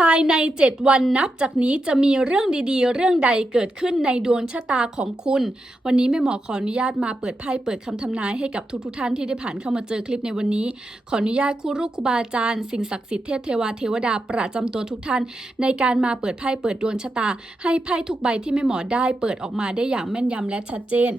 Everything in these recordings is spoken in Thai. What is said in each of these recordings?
ภายใน 7 วันนับจากนี้จะมีเรื่องดีๆ เรื่องใดเกิดขึ้นในดวงชะตาของคุณ วันนี้แม่หมอขออนุญาตมาเปิดไพ่เปิดคำทำนายให้กับทุกๆท่านที่ได้ผ่านเข้ามาเจอคลิปในวันนี้ ขออนุญาตครูรูปครูบาอาจารย์สิ่งศักดิ์สิทธิ์เทพเทวาเทวดาประจำตัวทุกท่าน ในการมาเปิดไพ่เปิดดวงชะตา ให้ไพ่ทุกใบที่แม่หมอได้เปิดออกมาได้อย่างแม่นยำและชัดเจน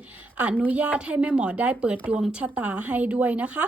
อนุญาตให้แม่หมอได้เปิดดวงชะตาให้ด้วยนะคะ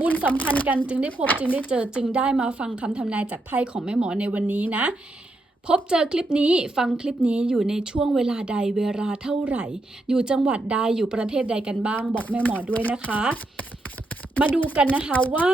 บุญสัมพันธ์กันจึงได้พบจึงได้เจอจึงได้มาฟังคำทำนายจากไพ่ของแม่หมอในวันนี้นะ พบเจอคลิปนี้ฟังคลิปนี้อยู่ในช่วงเวลาใดเวลาเท่าไหร่ อยู่จังหวัดใดอยู่ประเทศใดกันบ้าง บอกแม่หมอด้วยนะคะ มาดูกันนะคะว่า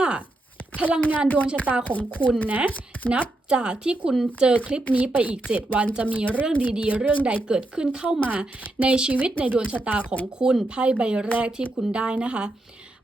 พลังงานดวงชะตาของคุณนะ นับจากที่คุณเจอคลิปนี้ไปอีก 7 วันจะมีเรื่องดีๆ เรื่องใดเกิดขึ้นเข้ามา ในชีวิตในดวงชะตาของคุณไพ่ใบแรกที่คุณได้นะคะ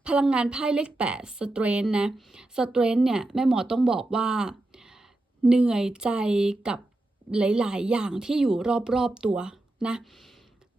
พลังงานไพ่เลข8 strength นะ strength เนี่ยแม่หมอต้องบอกว่า เหนื่อยใจกับหลาย ๆ อย่างที่อยู่รอบ ๆ ตัวนะ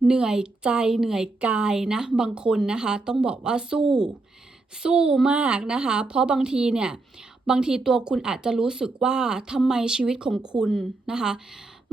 เหนื่อยใจเหนื่อยกายนะบางคนนะคะ ต้องบอกว่าสู้ สู้มากนะคะ เพราะบางทีเนี่ยบางทีตัวคุณอาจจะรู้สึกว่าทำไมชีวิตของคุณนะคะ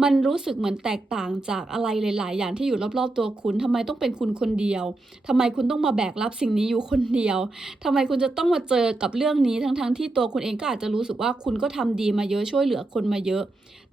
มันรู้สึกเหมือนแตกต่างจากอะไรหลาย ๆ อย่างที่อยู่รอบๆ ตัวคุณทำไมต้องเป็นคุณคนเดียวทำไมคุณต้องมาแบกรับสิ่งนี้อยู่คนเดียวทำไมคุณจะต้องมาเจอกับเรื่องนี้ทั้งๆที่ตัวคุณเองก็อาจจะรู้สึกว่าคุณก็ทำดีมาเยอะช่วยเหลือคนมาเยอะ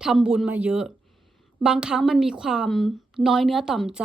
ทำบุญมาเยอะ บางครั้งมันมีความน้อยเนื้อต่ำใจ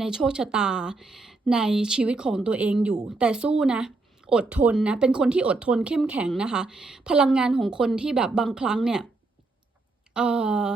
ในโชคชะตา ในชีวิตของตัวเองอยู่ แต่สู้นะอดทนนะ เป็นคนที่อดทนเข้มแข็งนะคะ พลังงานของคนที่แบบบางครั้งเนี่ย เอ่อ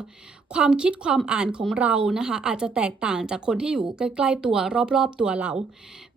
ความคิดความอ่านของเรานะคะ อาจจะแตกต่างจากคนที่อยู่ใกล้ ๆ ตัวรอบๆตัวเรา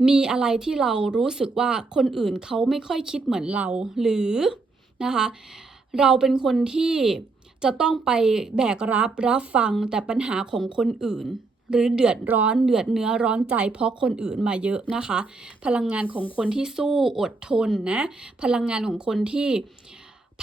มีอะไรที่เรารู้สึกว่าคนอื่นเขาไม่ค่อยคิดเหมือนเรา หรือนะคะ เราเป็นคนที่จะต้องไปแบกรับรับฟังแต่ปัญหาของคนอื่น หรือเดือดร้อนเดือดเนื้อร้อนใจเพราะคนอื่นมาเยอะนะคะ พลังงานของคนที่สู้อดทนนะ พลังงานของคนที่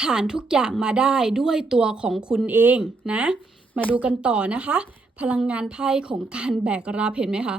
ผ่านทุกอย่างมาได้ด้วยตัวของคุณเองนะ มาดูกันต่อนะคะ พลังงานไพ่ของการแบกรับเห็นไหมคะ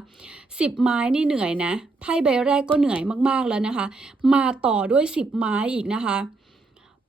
สิบไม้นี่เหนื่อยนะไพ่ใบแรกก็เหนื่อยมากๆแล้วนะคะ มาต่อด้วยสิบไม้อีกนะคะ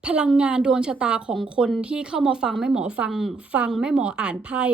พลังงานดวงชะตาของคนที่เข้ามาฟังแม่หมอฟัง ฟังแม่หมออ่านไพ่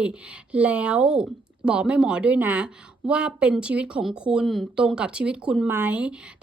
แล้ว บอกแม่หมอด้วยนะ ว่าเป็นชีวิตของคุณตรงกับชีวิตคุณไหม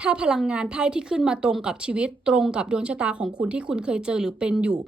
ถ้าพลังงานไพ่ที่ขึ้นมาตรงกับชีวิต ตรงกับดวงชะตาของคุณที่คุณเคยเจอหรือเป็นอยู่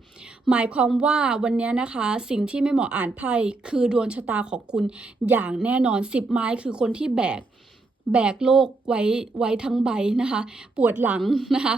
หมายความว่าวันนี้นะคะ สิ่งที่แม่หมออ่านไพ่คือดวงชะตาของคุณอย่างแน่นอนสิบไม้คือคนที่แบกแบกโลกไว้ไว้ทั้งใบนะคะ ปวดหลังนะคะ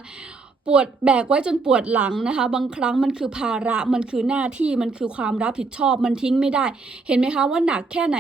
ปวดแบกไว้จนปวดหลังนะคะ บางครั้งมันคือภาระมันคือหน้าที่มันคือความรับผิดชอบมันทิ้งไม่ได้ เห็นไหมคะว่าหนักแค่ไหน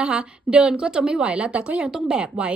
นะคะ เดินก็จะไม่ไหวแล้ว แต่ก็ยังต้องแบกไว้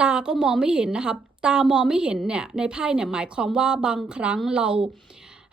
ตาก็มองไม่เห็นนะคะตามองไม่เห็นเนี่ยในไพ่เนี่ยหมายความว่าบางครั้งเรา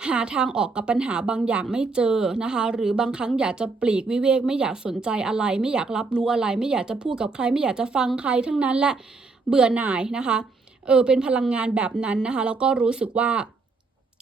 หาทางออกกับปัญหาบางอย่างไม่เจอนะคะ หรือบางครั้งอยากจะปลีกวิเวก ไม่อยากสนใจอะไร ไม่อยากรับรู้อะไร ไม่อยากจะพูดกับใคร ไม่อยากจะฟังใครทั้งนั้นและเบื่อหน่ายนะคะ เออเป็นพลังงานแบบนั้นนะคะแล้วก็รู้สึกว่า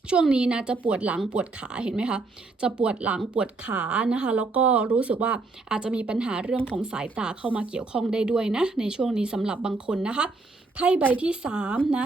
ช่วงนี้นะจะปวดหลังปวดขาเห็นไหมคะจะปวดหลังปวดขานะคะแล้วก็รู้สึกว่าอาจจะมีปัญหาเรื่องของสายตาเข้ามาเกี่ยวข้องได้ด้วยนะ ในช่วงนี้สำหรับบางคนนะคะไพ่ใบที่สามนะ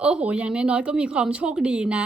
โอ้โห อย่างน้อยๆก็มีความโชคดีนะ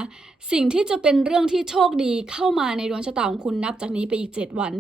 สิ่งที่จะเป็นเรื่องที่โชคดีเข้ามาในดวงชะตาของคุณนับจากนี้ไปอีก 7 วัน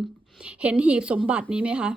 เห็นหีบสมบัตินี้ไหมคะ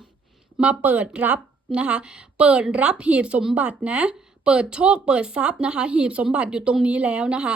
มาเปิดรับนะคะ เปิดรับหีบสมบัตินะ เปิดโชคเปิดทรัพย์นะคะ หีบสมบัติอยู่ตรงนี้แล้วนะคะ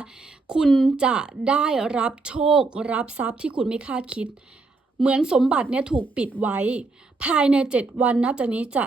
คุณจะได้รับโชครับทรัพย์ที่คุณไม่คาดคิด เหมือนสมบัติเนี่ยถูกปิดไว้ ภายใน 7 วันนับจากนี้จะ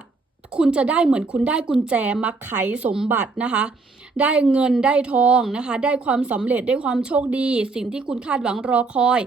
คุณจะได้เหมือนคุณได้กุญแจมาไขสมบัตินะคะ ได้เงินได้ทองนะคะ ได้ความสำเร็จได้ความโชคดี สิ่งที่คุณคาดหวังรอคอย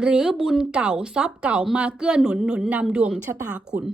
หรือบุญเก่าทรัพย์เก่ามาเกื้อหนุนหนุนนำดวงชะตาคุณ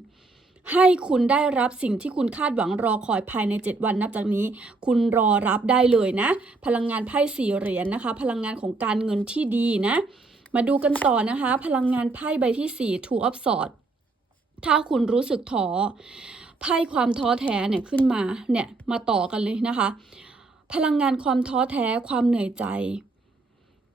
ให้คุณได้รับสิ่งที่คุณคาดหวังรอคอยภายใน 7 วันนับจากนี้ คุณรอรับได้เลยนะ พลังงานไพ่สี่เหรียญนะคะ พลังงานของการเงินที่ดีนะ มาดูกันต่อนะคะ พลังงานไพ่ใบที่ 4 Two of Swords ถ้าคุณรู้สึกท้อไพ่ความท้อแท้เนี่ยขึ้นมาเนี่ยมาต่อกันเลยนะคะ พลังงานความท้อแท้ความเหนื่อยใจ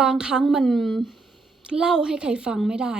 บางครั้งมันเล่าให้ใครฟังไม่ได้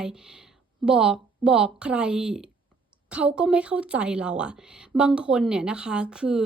บอกบอกใคร เขาก็ไม่เข้าใจเราอะบางคนเนี่ยนะคะคือ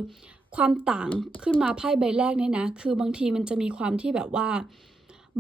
ความต่างขึ้นมาไพ่ใบแรกเนี่ยนะ คือบางทีมันจะมีความที่แบบว่า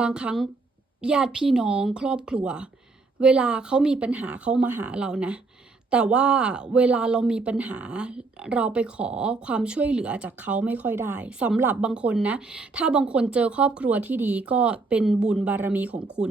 บางครั้งญาติพี่น้องครอบครัว เวลาเขามีปัญหาเขามาหาเรานะ แต่ว่าเวลาเรามีปัญหา เราไปขอความช่วยเหลือจากเขาไม่ค่อยได้สำหรับบางคนนะ ถ้าบางคนเจอครอบครัวที่ดีก็เป็นบุญบารมีของคุณ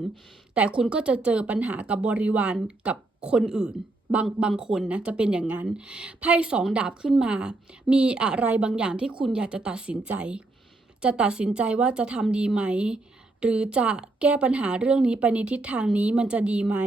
แต่คุณก็จะเจอปัญหากับบริวารกับคนอื่น บางบางคนนะจะเป็นอย่างนั้นไพ่สองดาบขึ้นมา มีอะไรบางอย่างที่คุณอยากจะตัดสินใจ จะตัดสินใจว่าจะทำดีไหม หรือจะแก้ปัญหาเรื่องนี้ไปในทิศทางนี้มันจะดีไหม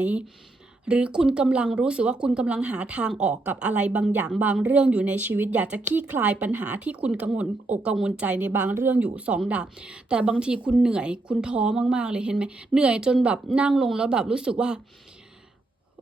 หรือคุณกำลังรู้สึกว่าคุณกำลังหาทางออกกับอะไรบางอย่างบางเรื่องอยู่ในชีวิต อยากจะคลี่คลายปัญหาที่คุณกังวลอกกังวลใจในบางเรื่องอยู่สองดาบแต่บางทีคุณเหนื่อย คุณท้อมากๆเลยเห็นไหมเหนื่อยจนแบบนั่งลงแล้วแบบรู้สึกว่า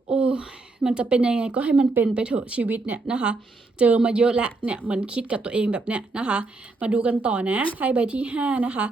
โอ้มันจะเป็นยังไงก็ให้มันเป็นไปเถอะชีวิตเนี่ยนะคะ เจอมาเยอะแล้วเนี่ยเหมือนคิดกับตัวเองแบบเนี้ยนะคะ มาดูกันต่อนะไพ่ใบที่ห้านะคะ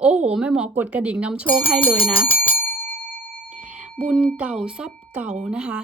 โอ้โหแม่หมอกดกระดิ่งนำโชคให้เลยนะ บุญเก่าทรัพย์เก่านะคะ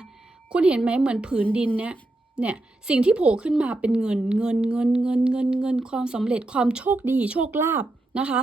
คุณเห็นไหมเหมือนผืนดินเนี่ยเนี่ยสิ่งที่โผล่ขึ้นมาเป็นเงินเงินเงินเงินเงินเงินความสำเร็จความโชคดีโชคลาภนะคะ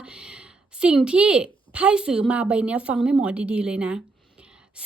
สิ่งที่ไพ่สื่อมาใบเนี้ยฟังไม่หมอดีๆเลยนะ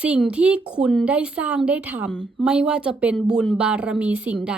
สิ่งที่คุณได้สร้างได้ทำไม่ว่าจะเป็นบุญบารมีสิ่งใด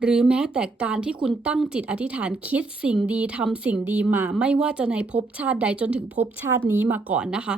หรือแม้แต่การที่คุณตั้งจิตอธิษฐานคิดสิ่งดีทำสิ่งดีมา ไม่ว่าจะในภพชาติใดจนถึงภพชาตินี้มาก่อนนะคะ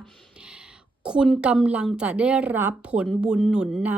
คุณกำลังจะได้รับผลบุญหนุนน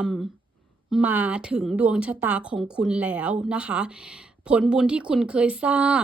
ำมาถึงดวงชะตาของคุณแล้วนะคะ ผลบุญที่คุณเคยสร้าง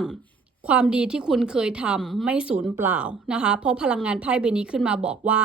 ความดีที่คุณเคยทำไม่สูญเปล่านะคะ เพราะพลังงานไพ่ใบนี้ขึ้นมาบอกว่า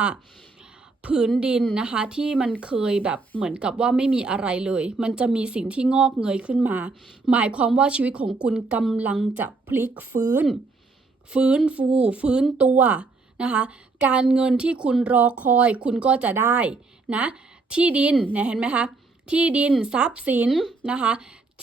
พื้นดินนะคะที่มันเคยแบบเหมือนกับว่าไม่มีอะไรเลย มันจะมีสิ่งที่งอกเงยขึ้นมา หมายความว่าชีวิตของคุณกำลังจะพลิกฟื้น ฟื้นฟู ฟื้นตัวนะคะ การเงินที่คุณรอคอยคุณก็จะได้นะที่ดินเนี่ยเห็นไหมคะที่ดินทรัพย์สินนะคะ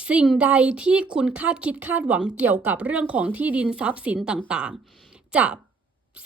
สิ่งใดที่คุณคาดคิดคาดหวังเกี่ยวกับเรื่องของที่ดินทรัพย์สินต่างๆ จะ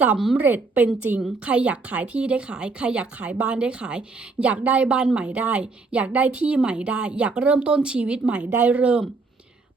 สำเร็จเป็นจริง ใครอยากขายที่ได้ขาย ใครอยากขายบ้านได้ขาย อยากได้บ้านใหม่ได้ อยากได้ที่ใหม่ได้ อยากเริ่มต้นชีวิตใหม่ได้เริ่ม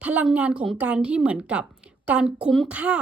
พลังงานของการที่เหมือนกับการคุ้มค่า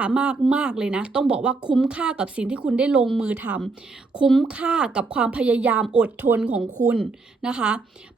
มากๆเลยนะ ต้องบอกว่าคุ้มค่ากับสิ่งที่คุณได้ลงมือทำคุ้มค่ากับความพยายามอดทนของคุณนะคะ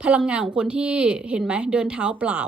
พลังงานของคนที่เห็นไหมเดินเท้าเปล่า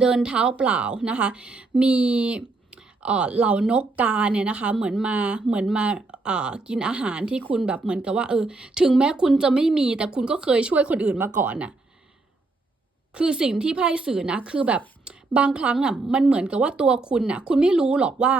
เดินเท้าเปล่านะคะ มี เออเหล่านกกาเนี่ยนะคะเหมือนมาเหมือนมาเออกินอาหารที่คุณแบบเหมือนกับว่าเออ ถึงแม้คุณจะไม่มีแต่คุณก็เคยช่วยคนอื่นมาก่อนน่ะคือสิ่งที่ไพ่สื่อนะคือแบบบางครั้งอะมันเหมือนกับว่าตัวคุณน่ะคุณไม่รู้หรอกว่า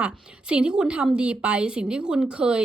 สิ่งที่คุณทำดีไป สิ่งที่คุณเคย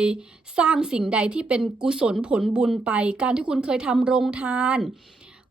สร้างสิ่งใดที่เป็นกุศลผลบุญไป การที่คุณเคยทำโรงทาน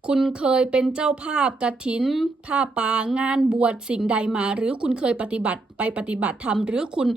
คุณเคยเป็นเจ้าภาพกระถิน ผ้าป่างานบวชสิ่งใดมา หรือคุณเคยปฏิบัติไปปฏิบัติธรรม หรือคุณ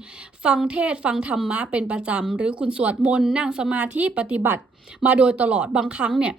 ฟังเทศฟังธรรมะเป็นประจำ หรือคุณสวดมนต์นั่งสมาธิปฏิบัติ มาโดยตลอดบางครั้งเนี่ย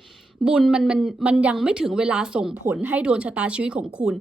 บุญมันมันมันยังไม่ถึงเวลาส่งผลให้ดวงชะตาชีวิตของคุณ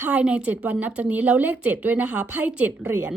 ภายใน 7 วันนับจากนี้แล้วเลข 7 ด้วยนะคะไพ่เจ็ดเหรียญ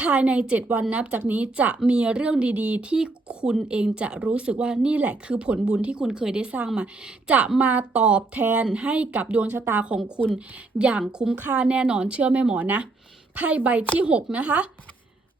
ภายใน 7 วันนับจากนี้จะมีเรื่องดีๆ ที่คุณเองจะรู้สึกว่านี่แหละคือผลบุญที่คุณเคยได้สร้างมา จะมาตอบแทนให้กับดวงชะตาของคุณ อย่างคุ้มค่าแน่นอนเชื่อแม่หมอนะไพ่ใบที่ 6 นะคะ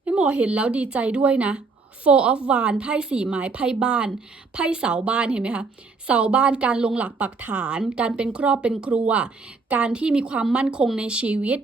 แม่หมอเห็นแล้วดีใจด้วยนะ Four of Wands ไพ่สี่ไม้ไพ่บ้านไพ่เสาบ้านเห็นไหมคะเสาบ้านการลงหลักปักฐาน การเป็นครอบเป็นครัว การที่มีความมั่นคงในชีวิต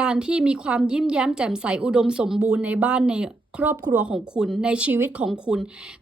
การที่มีความยิ้มแย้มแจ่มใสอุดมสมบูรณ์ในบ้านในครอบครัวของคุณในชีวิตของคุณ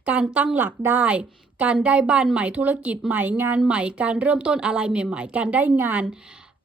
การตั้งหลักได้ การได้บ้านใหม่ธุรกิจใหม่งานใหม่ การเริ่มต้นอะไรใหม่ ๆ การได้งาน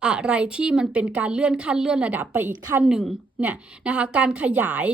อะไรที่มันเป็นการเลื่อนขั้นเลื่อนระดับไปอีกขั้นหนึ่งเนี่ยนะคะการขยาย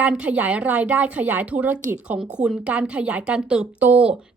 การขยายรายได้ขยายธุรกิจของคุณ การขยายการเติบโต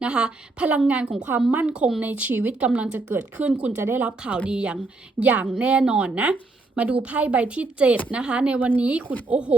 นะคะพลังงานของความมั่นคงในชีวิตกำลังจะเกิดขึ้น คุณจะได้รับข่าวดีอย่างอย่างแน่นอนนะมาดูไพ่ใบที่ 7 นะคะ ในวันนี้คุณโอ้โห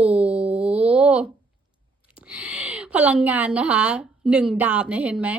พลังงานนะคะหนึ่งดาบเนี่ยเห็นไหม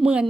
เหมือน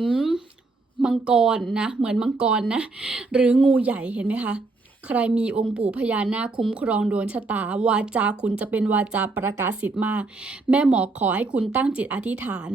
มังกรนะ เหมือนมังกรนะ หรืองูใหญ่เห็นไหมคะ ใครมีองค์ปู่พญานาคคุ้มครองดวงชะตา วาจาคุณจะเป็นวาจาประกาศสิทธิ์มาก แม่หมอขอให้คุณตั้งจิตอธิษฐาน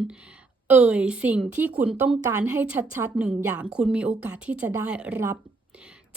เอ่ยสิ่งที่คุณต้องการให้ชัดๆหนึ่งอย่าง คุณมีโอกาสที่จะได้รับ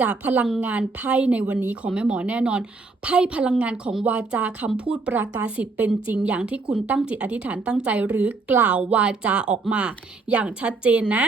จากพลังงานไพ่ในวันนี้ของแม่หมอแน่นอน ไพ่พลังงานของวาจาคำพูดประกาศสิทธิ์เป็นจริง อย่างที่คุณตั้งจิตอธิษฐานตั้งใจหรือกล่าววาจาออกมา อย่างชัดเจนนะ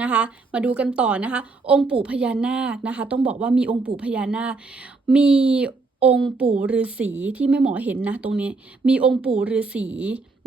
นะคะ มาดูกันต่อนะคะ องค์ปู่พญานาคนะคะ ต้องบอกว่ามีองค์ปู่พญานาค มีองค์ปู่ฤาษีที่แม่หมอเห็นนะตรงนี้ มีองค์ปู่ฤาษี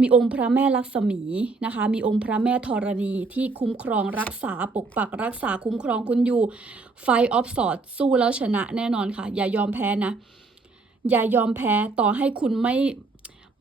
มีองค์พระแม่ลักษมีนะคะ มีองค์พระแม่ธรณีที่คุ้มครองรักษาปกปักรักษาคุ้มครองคุณอยู่ ไฟออฟสอดสู้แล้วชนะแน่นอนค่ะ อย่ายอมแพ้นะ อย่ายอมแพ้ต่อให้คุณไม่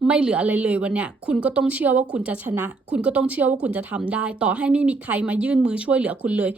ไม่เหลืออะไรเลยวันเนี้ยคุณก็ต้องเชื่อว่าคุณจะชนะ คุณก็ต้องเชื่อว่าคุณจะทำได้ ต่อให้ไม่มีใครมายื่นมือช่วยเหลือคุณเลย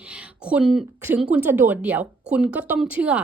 คุณถึงคุณจะโดดเดี่ยว คุณก็ต้องเชื่อ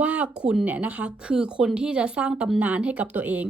ว่าคุณเนี่ยนะคะ คือคนที่จะสร้างตำนานให้กับตัวเอง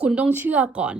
คุณต้องเชื่อก่อน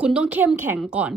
คุณต้องเข้มแข็งก่อน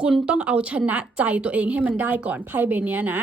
คุณต้องเอาชนะใจตัวเองให้มันได้ก่อนไพ่ใบเนี้ยนะ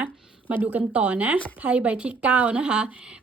มาดูกันต่อนะไพ่ใบที่ 9 นะคะ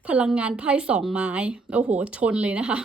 พลังงานไพ่สองไม้โอ้โหชนเลยนะคะ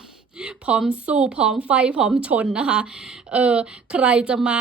พร้อมสู้พร้อมไฟพร้อมชนนะคะ เออใครจะมา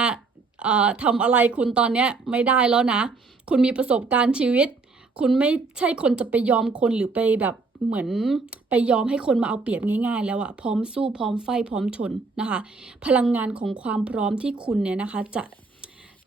ออทำอะไรคุณตอนนี้ไม่ได้แล้วนะ คุณมีประสบการณ์ชีวิต คุณไม่ใช่คนจะไปยอมคนหรือไปแบบเหมือนไปยอมให้คนมาเอาเปรียบง่าย ๆ แล้วอะพร้อมสู้พร้อมไฟพร้อมชนนะคะ พลังงานของความพร้อมที่คุณเนี่ยนะคะ จะ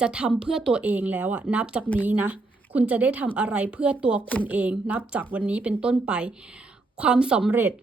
จะทำเพื่อตัวเองแล้วอะนับจากนี้นะ คุณจะได้ทำอะไรเพื่อตัวคุณเอง นับจากวันนี้เป็นต้นไป ความสำเร็จ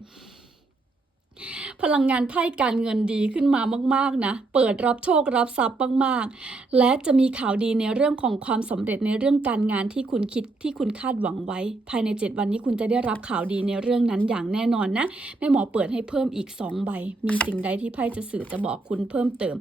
พลังงานไพ่การเงินดีขึ้นมามากๆนะ เปิดรับโชครับทรัพย์มากๆ และจะมีข่าวดีในเรื่องของความสำเร็จในเรื่องการงานที่คุณคิดที่คุณคาดหวังไว้ ภายใน 7 วันนี้คุณจะได้รับข่าวดีในเรื่องนั้นอย่างแน่นอนนะแม่หมอเปิดให้เพิ่มอีก 2 ใบ มีสิ่งใดที่ไพ่จะสื่อจะบอกคุณเพิ่มเติม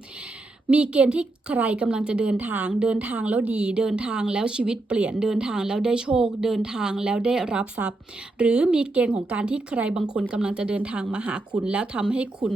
มีเกณฑ์ที่ใครกำลังจะเดินทาง เดินทางแล้วดี เดินทางแล้วชีวิตเปลี่ยน เดินทางแล้วได้โชค เดินทางแล้วได้รับทรัพย์ หรือมีเกณฑ์ของการที่ใครบางคนกำลังจะเดินทางมาหาคุณ แล้วทำให้คุณ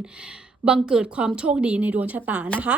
บังเกิดความโชคดีในดวงชะตานะคะ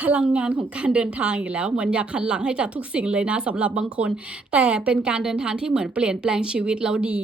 พลังงานของการเดินทางอีกแล้วเหมือนอยากหันหลังให้จากทุกสิ่งเลยนะสำหรับบางคน แต่เป็นการเดินทางที่เหมือนเปลี่ยนแปลงชีวิตแล้วดี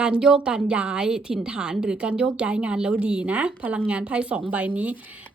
การโยกการย้ายถิ่นฐานหรือการโยกย้ายงานแล้วดีนะ พลังงานไพ่สองใบนี้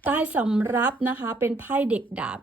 ใต้สำรับนะคะเป็นไพ่เด็กดาบ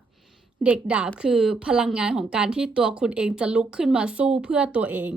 เด็กดาบคือพลังงานของการที่ตัวคุณเองจะลุกขึ้นมาสู้เพื่อตัวเอง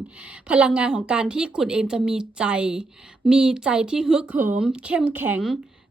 พลังงานของการที่คุณเองจะมีใจ มีใจที่ฮึกเหิม เข้มแข็ง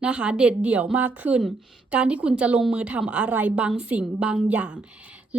นะคะ เด็ดเดี่ยวมากขึ้น การที่คุณจะลงมือทำอะไรบางสิ่งบางอย่าง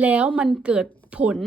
แล้วมันเกิดผล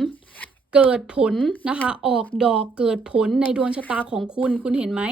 เกิดผลนะคะ ออกดอกเกิดผลในดวงชะตาของคุณ คุณเห็นไหม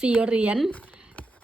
สี่เหรียญ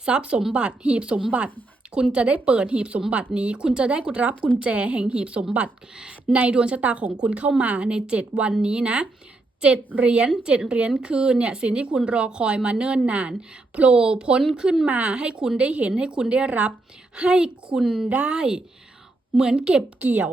ทรัพย์สมบัติหีบสมบัติ คุณจะได้เปิดหีบสมบัตินี้ คุณจะได้กุรับกุญแจแห่งหีบสมบัติ ในดวงชะตาของคุณเข้ามาใน 7 วันนี้นะเจ็ดเหรียญเจ็ดเหรียญคือเนี่ยสิ่งที่คุณรอคอยมาเนิ่นนานโผล่พ้นขึ้นมาให้คุณได้เห็นให้คุณได้รับ ให้คุณได้เหมือนเก็บเกี่ยว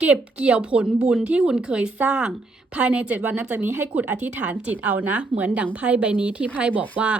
เก็บเกี่ยวผลบุญที่คุณเคยสร้าง ภายใน 7 วันนับจากนี้ให้คุณอธิษฐานจิตเอานะ เหมือนดังไพ่ใบนี้ที่ไพ่บอกว่า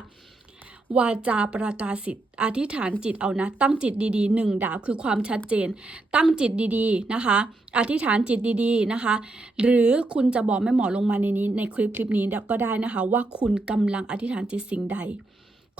วาจาประกาศสิทธิ์อธิษฐานจิตเอานะ ตั้งจิตดีๆหนึ่งดาวคือความชัดเจน ตั้งจิตดีๆนะคะ อธิษฐานจิตดีๆนะคะ หรือคุณจะบอกแม่หมอลงมาในนี้ในคลิปคลิปนี้ก็ได้นะคะ ว่าคุณกำลังอธิษฐานจิตสิ่งใด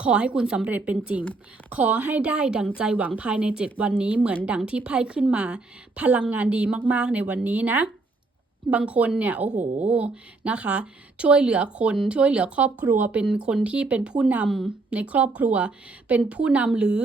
ขอให้คุณสำเร็จเป็นจริง ขอให้ได้ดังใจหวังภายใน 7 วันนี้เหมือนดังที่ไพ่ขึ้นมา พลังงานดีมากๆในวันนี้นะบางคนเนี่ยโอ้โหนะคะ ช่วยเหลือคนช่วยเหลือครอบครัวเป็นคนที่เป็นผู้นำในครอบครัว เป็นผู้นำหรือ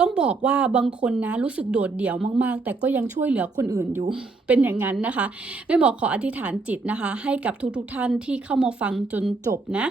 ต้องบอกว่าบางคนนะรู้สึกโดดเดี่ยวมาก ๆ แต่ก็ยังช่วยเหลือคนอื่นอยู่ เป็นอย่างนั้นนะคะแม่หมอขออธิษฐานจิตนะคะ ให้กับทุกๆทท่านที่เข้ามาฟังจนจบนะ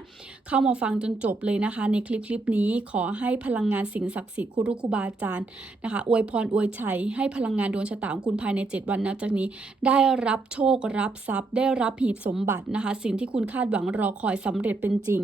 เข้ามาฟังจนจบเลยนะคะ ในคลิปคลิปนี้ขอให้พลังงานสิ่งศักดิ์สิทธิ์ครูรุครูบาอาจารย์นะคะอวยพรอวยชัยให้พลังงานดวงชะตาของคุณภายใน 7 วันนะจากนี้ ได้รับโชครับทรัพย์ ได้รับหีบสมบัตินะคะ สิ่งที่คุณคาดหวังรอคอยสำเร็จเป็นจริง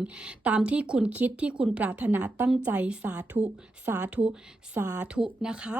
ตามที่คุณคิดที่คุณปรารถนาตั้งใจสาธุ สาธุสาธุนะคะ